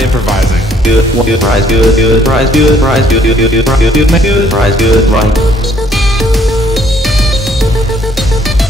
improvising. good, good, prize good, good, prize good, prize good, good, good, good, prize good, good, good, prize good, right,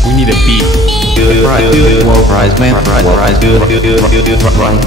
We need a beat. good, prize good, well, prize man, prize, prize good, good, good, good, good, right,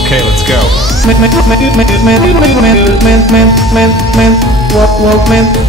Okay, let's go. man, man, man, man, man, man, man, man, man, man, man, walk, walk, man. Good, good,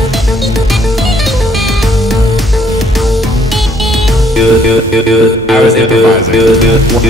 I was improvising.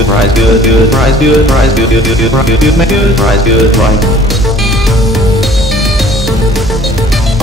Prize good, good, prize good, prize good, good, good, prize good, man, good, prize good, right.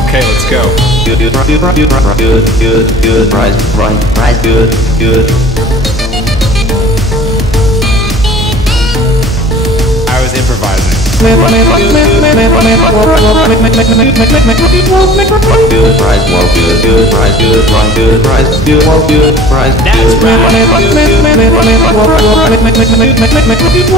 Okay, let's go. Good, good, good, good, good, good, good, prize, right, prize good, good.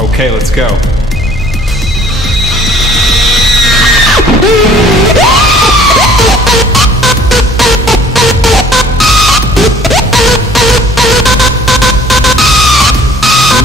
Okay, let's go.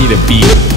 Need a beat.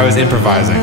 I was improvising.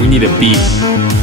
We need a beat.